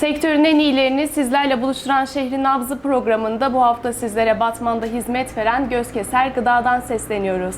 Sektörün en iyilerini sizlerle buluşturan Şehrin Nabzı programında bu hafta sizlere Batman'da hizmet veren Gözkeser Gıda'dan sesleniyoruz.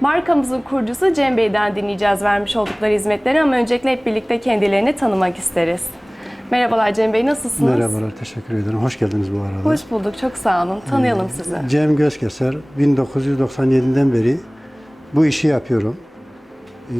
Markamızın kurucusu Cem Bey'den dinleyeceğiz vermiş oldukları hizmetleri ama öncelikle hep birlikte kendilerini tanımak isteriz. Merhabalar Cem Bey, nasılsınız? Merhabalar, teşekkür ederim. Hoş geldiniz bu arada. Hoş bulduk, çok sağ olun. Tanıyalım sizi. Cem Gözkeser, 1997'den beri bu işi yapıyorum. Ee,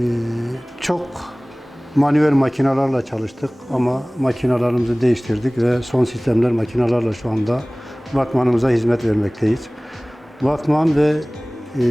çok manuel makinalarla çalıştık ama makinalarımızı değiştirdik ve son sistemler makinalarla şu anda Batman'ımıza hizmet vermekteyiz. Batman ve e,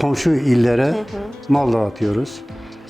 komşu illere mal dağıtıyoruz.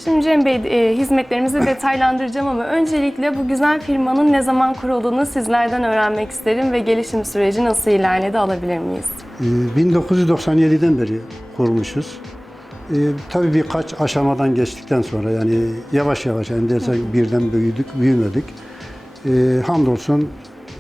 Şimdi Cem Bey, e, hizmetlerimizi detaylandıracağım ama öncelikle bu güzel firmanın ne zaman kurulduğunu sizlerden öğrenmek isterim ve gelişim süreci nasıl ilerledi alabilir miyiz? Ee, 1997'den beri kurmuşuz. Ee, tabii birkaç aşamadan geçtikten sonra yani yavaş yavaş yani dersek birden büyüdük, büyümedik. Ee, hamdolsun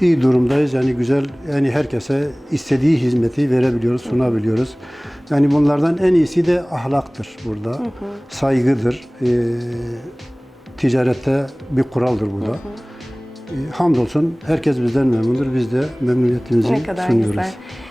iyi durumdayız. Yani güzel yani herkese istediği hizmeti verebiliyoruz, sunabiliyoruz. Yani bunlardan en iyisi de ahlaktır burada. Saygıdır. Ee, ticarette bir kuraldır bu da. Ee, hamdolsun herkes bizden memnundur. Biz de memnuniyetimizi Ne kadar sunuyoruz. güzel.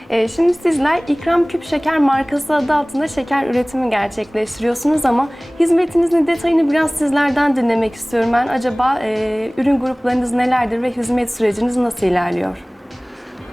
E, şimdi sizler İkram Küp Şeker markası adı altında şeker üretimi gerçekleştiriyorsunuz ama hizmetinizin detayını biraz sizlerden dinlemek istiyorum ben. Acaba e, ürün gruplarınız nelerdir ve hizmet süreciniz nasıl ilerliyor?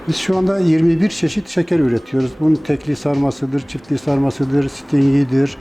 Biz şu anda 21 çeşit şeker üretiyoruz. Bunun tekli sarmasıdır, çiftli sarmasıdır, stingidir,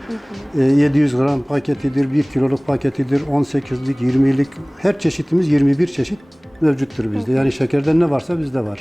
e, 700 gram paketidir, 1 kiloluk paketidir, 18'lik, 20'lik her çeşitimiz 21 çeşit mevcuttur bizde. Yani şekerden ne varsa bizde var.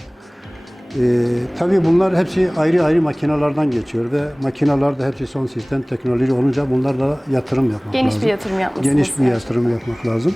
E, tabii bunlar hepsi ayrı ayrı makinelerden geçiyor ve makineler de hepsi son sistem teknoloji olunca bunlar da yatırım yapmak Geniş lazım. bir yatırım yapmışsınız. Geniş bir yatırım yapmak lazım.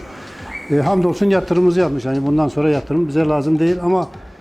E, hamdolsun yatırımımızı yapmış. Yani bundan sonra yatırım bize lazım değil ama e,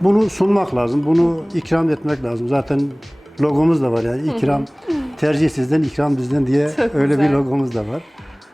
bunu sunmak lazım. Bunu ikram etmek lazım. Zaten logomuz da var yani ikram tercih sizden ikram bizden diye Çok öyle güzel. bir logomuz da var.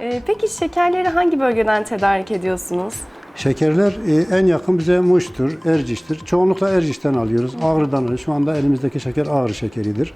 E, peki şekerleri hangi bölgeden tedarik ediyorsunuz? Şekerler e, en yakın bize Muş'tur, Erciş'tir. Çoğunlukla Erciş'ten alıyoruz. Ağrı'dan alıyoruz. Şu anda elimizdeki şeker Ağrı şekeridir.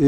E,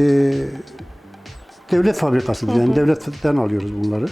devlet fabrikasıdır yani devletten alıyoruz bunları.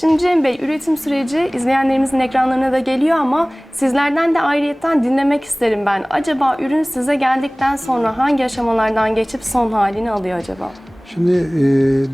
Şimdi Cem Bey, üretim süreci izleyenlerimizin ekranlarına da geliyor ama sizlerden de ayrıyetten dinlemek isterim ben. Acaba ürün size geldikten sonra hangi aşamalardan geçip son halini alıyor acaba? Şimdi e,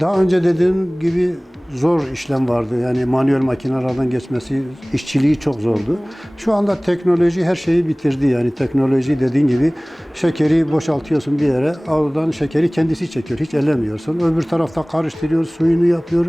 daha önce dediğim gibi zor işlem vardı. Yani manuel makinelerden geçmesi, işçiliği çok zordu. Şu anda teknoloji her şeyi bitirdi. Yani teknoloji dediğin gibi şekeri boşaltıyorsun bir yere, oradan şekeri kendisi çekiyor. Hiç ellemiyorsun. Öbür tarafta karıştırıyor, suyunu yapıyor,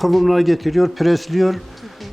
kıvamına getiriyor, presliyor,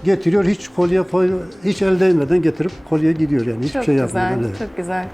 getiriyor. Hiç kolye koy, hiç el değmeden getirip kolye gidiyor yani. Hiçbir Çok şey güzel, yapmadan. evet. çok güzel.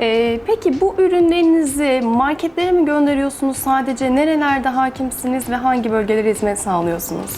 Ee, peki bu ürünlerinizi marketlere mi gönderiyorsunuz sadece? Nerelerde hakimsiniz ve hangi bölgelere hizmet sağlıyorsunuz?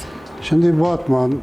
Şimdi Batman,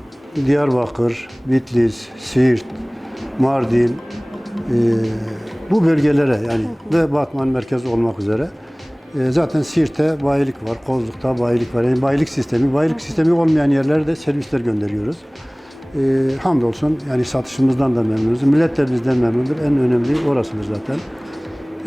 Diyarbakır, Bitlis, Siirt, Mardin e, bu bölgelere yani ve Batman merkezi olmak üzere e, zaten Siirt'te bayilik var, Kozluk'ta bayilik var. Yani bayilik sistemi, bayilik sistemi olmayan yerlere de servisler gönderiyoruz. E, hamdolsun yani satışımızdan da memnunuz. Millet de bizden memnundur. En önemli orasıdır zaten.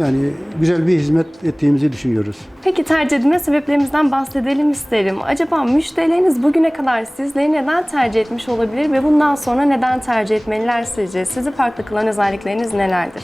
Yani güzel bir hizmet ettiğimizi düşünüyoruz. Peki tercih edilme sebeplerimizden bahsedelim isterim. Acaba müşterileriniz bugüne kadar sizleri neden tercih etmiş olabilir ve bundan sonra neden tercih etmeliler sizce? Sizi farklı kılan özellikleriniz nelerdir?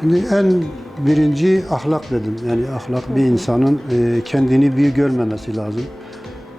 Şimdi en birinci ahlak dedim. Yani ahlak bir insanın e, kendini bir görmemesi lazım.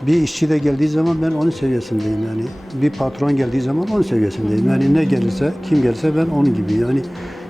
Bir işçi de geldiği zaman ben onun seviyesindeyim yani. Bir patron geldiği zaman onun seviyesindeyim. Yani ne gelirse, kim gelirse ben onun gibi. Yani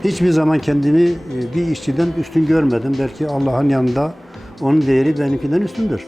hiçbir zaman kendimi e, bir işçiden üstün görmedim. Belki Allah'ın yanında onun değeri benimkinden üstündür.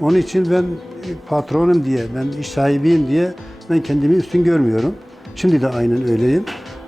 Onun için ben e, patronum diye, ben iş sahibiyim diye ben kendimi üstün görmüyorum. Şimdi de aynen öyleyim.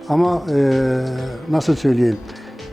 Ama e, nasıl söyleyeyim?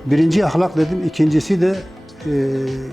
Birinci ahlak dedim, ikincisi de e,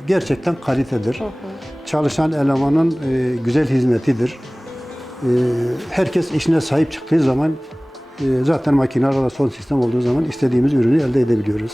gerçekten kalitedir. Çalışan elemanın e, güzel hizmetidir. E, herkes işine sahip çıktığı zaman e, zaten makinelerle son sistem olduğu zaman istediğimiz ürünü elde edebiliyoruz.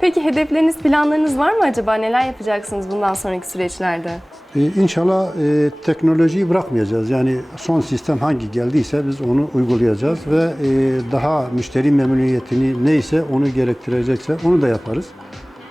Peki hedefleriniz, planlarınız var mı acaba? Neler yapacaksınız bundan sonraki süreçlerde? Ee, İnşallah e, teknolojiyi bırakmayacağız. Yani son sistem hangi geldiyse biz onu uygulayacağız ve e, daha müşteri memnuniyetini neyse onu gerektirecekse onu da yaparız.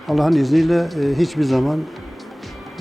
Allah'ın izniyle e, hiçbir zaman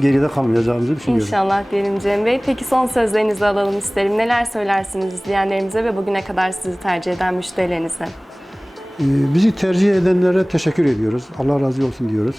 geride kalmayacağımızı düşünüyorum. İnşallah diyelim Cem Bey. Peki son sözlerinizi alalım isterim. Neler söylersiniz izleyenlerimize ve bugüne kadar sizi tercih eden müşterilerinize? Ee, Bizi tercih edenlere teşekkür ediyoruz. Allah razı olsun diyoruz.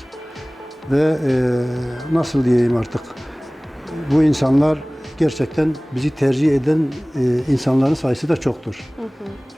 Ve e, nasıl diyeyim artık bu insanlar gerçekten bizi tercih eden e, insanların sayısı da çoktur.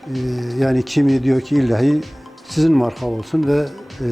E, yani kimi diyor ki illahi sizin marka olsun ve e,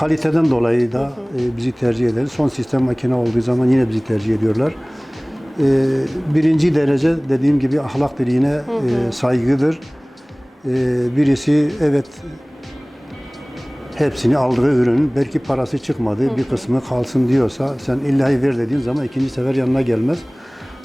kaliteden dolayı da e, bizi tercih eder. Son sistem makine olduğu zaman yine bizi tercih ediyorlar. E, birinci derece dediğim gibi ahlak diline e, saygıdır. E, birisi evet hepsini aldığı ürünün belki parası çıkmadı, bir kısmı kalsın diyorsa sen illahi ver dediğin zaman ikinci sefer yanına gelmez.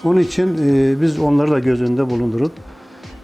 Onun için e, biz onları da göz önünde bulundurup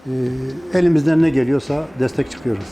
e, elimizden ne geliyorsa destek çıkıyoruz.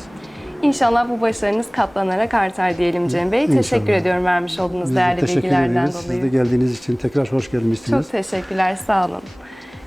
İnşallah bu başarınız katlanarak artar diyelim Cem Bey. Teşekkür İnşallah. ediyorum vermiş olduğunuz Biz de değerli teşekkür bilgilerden ediyoruz. Siz dolayı. de geldiğiniz için tekrar hoş gelmişsiniz. Çok teşekkürler, sağ olun.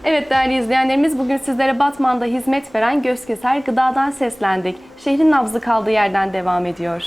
Evet değerli izleyenlerimiz bugün sizlere Batman'da hizmet veren Gözkeser Gıda'dan seslendik. Şehrin nabzı kaldığı yerden devam ediyor.